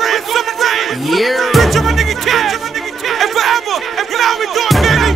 ransom rain. Yeah. Bitch, I'm a nigga cash. And forever. And now we doing better.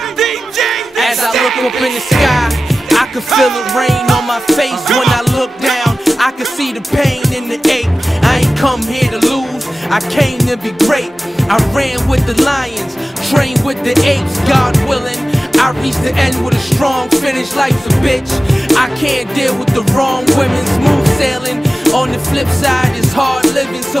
DJ. As I look up in the sky, I can feel the rain on my face when I look down. I can see the pain in the ache. I ain't come here to lose, I came to be great. I ran with the lions, trained with the apes, God willing. I reach the end with a strong finish, life's a bitch. I can't deal with the wrong women, smooth sailing. On the flip side, it's hard living, so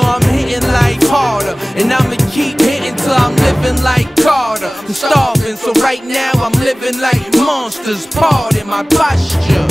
I'm hitting like harder. And I'ma keep hitting till I'm living like Carter. I'm starving, so right now I'm living like monsters, pardon my posture.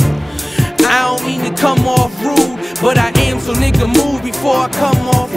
I don't mean to come off rude, but I am, so nigga move before I come off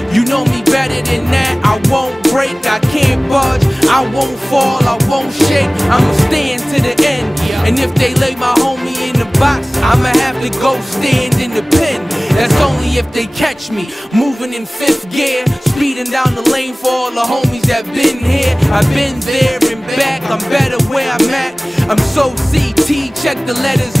you know me better than that. I won't break, I can't budge, I won't fall, I won't shake. I'ma stand to the end. And if they lay my homie in the box, I'ma to go stand in the pen. That's only if they catch me moving in fifth gear, speeding down the lane for all the homies that been here. I've been there and back, I'm better where I'm at. I'm so CT, check the letters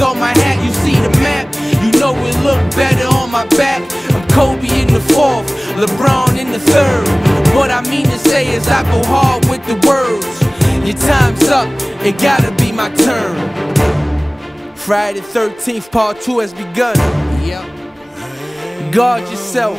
on my hat, you see the map. You know it look better on my back. I'm Kobe in the fourth, LeBron in the third. What I mean to say is I go hard with the words. Your time's up, it gotta be my turn. Friday the 13th, part 2 has begun. Yep. Guard yourself.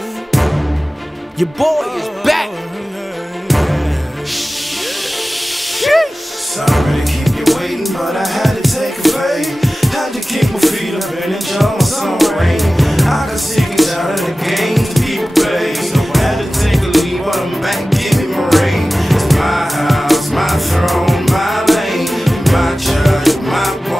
Your boy is back.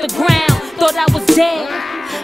The ground. Thought I was dead.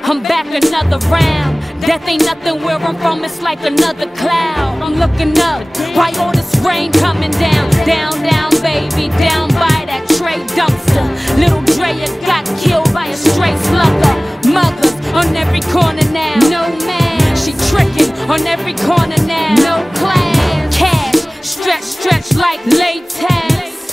I'm back another round. Death ain't nothing where I'm from, it's like another cloud. I'm looking up. Why all this rain coming down? Down, down, baby, down by that tray dumpster. Little Drea got killed by a stray slugger. Mothers on every corner now. No man, she tricking on every corner now. No class, cash, stretch, stretch like latex.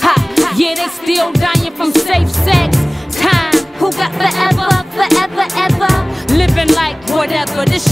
Ha, yeah, they still dying from safe sex.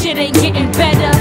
Shit ain't getting better.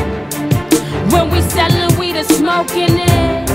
When we sellin' weed and smoking it,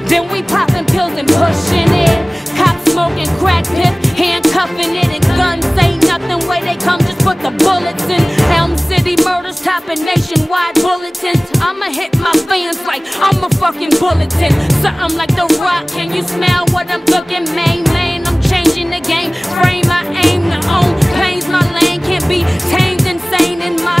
then we popping pills and pushing it. Cops smoking crack pip, handcuffing it, and guns ain't nothing. Way they come, just put the bullets in. Elm City murders topping nationwide bulletins. I'ma hit my fans like I'm a fucking bulletin. Something like the rock. Can you smell what I'm cooking? Main man, I'm changing the game. Frame my aim to own planes. My lane can't be tamed. Insane in my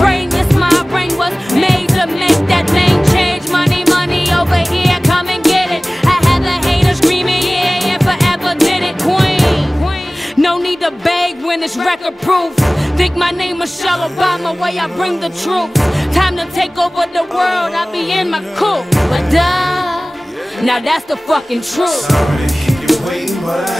brain. Yes, my brain was made to make that lane change. Money, money over here. Come and get it. I had the haters screaming, yeah, yeah, forever did it, queen. No need to beg when it's record proof. Think my name Michelle Obama, way I bring the truth. Time to take over the world, I be in my coupe. But duh, now that's the fucking truth. Sorry to keep you waiting, but I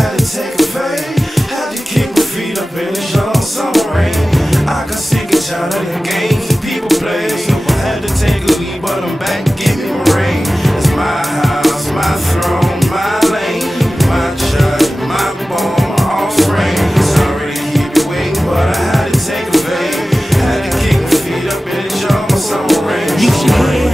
had to take a fade.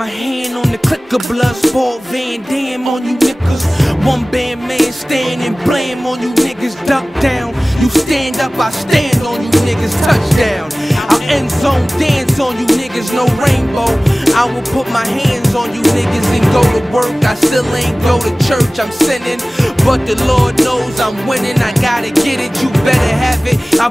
My hand on the clicker, blood sport Van Damme on you niggas. One band man standing, blame on you niggas, duck down. You stand up, I stand on you niggas, touchdown. I'll end zone dance on you niggas, no rainbow. I will put my hands on you niggas and go to work. I still ain't go to church, I'm sinning. But the Lord knows I'm winning, I gotta get it, you better have it. I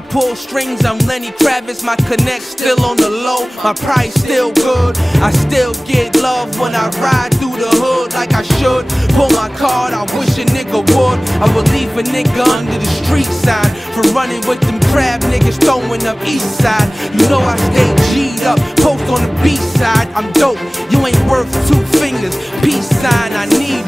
pull strings, I'm Lenny Kravitz, my connect still on the low, my price still good. I still get love when I ride through the hood like I should. Pull my card, I wish a nigga would. I would leave a nigga under the street sign for running with them crab niggas throwing up east side. You know I stay G'd up, post on the B side. I'm dope, you ain't worth two fingers. Peace sign, I need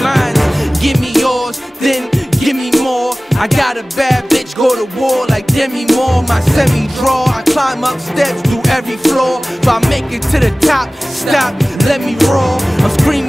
mine. Give me yours, then give me more. I got a bad bitch, go to war like Demi Moore. My semi draw, I climb up steps, through every floor. If I make it to the top, stop, let me roar. I'm screaming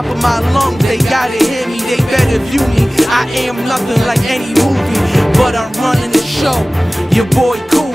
top of my lungs. They gotta hear me, they better view me. I am nothing like any movie, but I'm running the show. Your boy cool.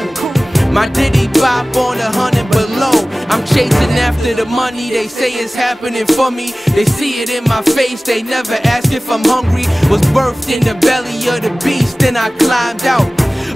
My Diddy bop on a hundred below. I'm chasing after the money, they say it's happening for me. They see it in my face, they never ask if I'm hungry. Was birthed in the belly of the beast, then I climbed out.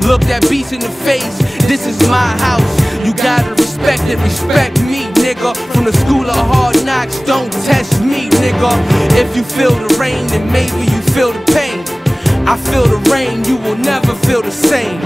Look that beast in the face, this is my house. You gotta respect it, respect me, nigga. From the school of hard knocks, don't test me, If you feel the rain, then maybe you feel the pain. I feel the rain, you will never feel the same.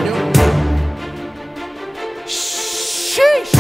Sheesh.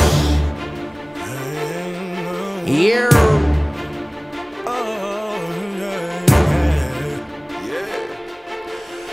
Yeah.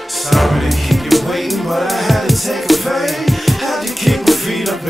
Sorry to keep you waiting, but I had to take a. Had to my feet up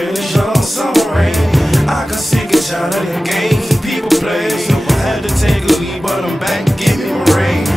rain. I and tired of the games Me my rain.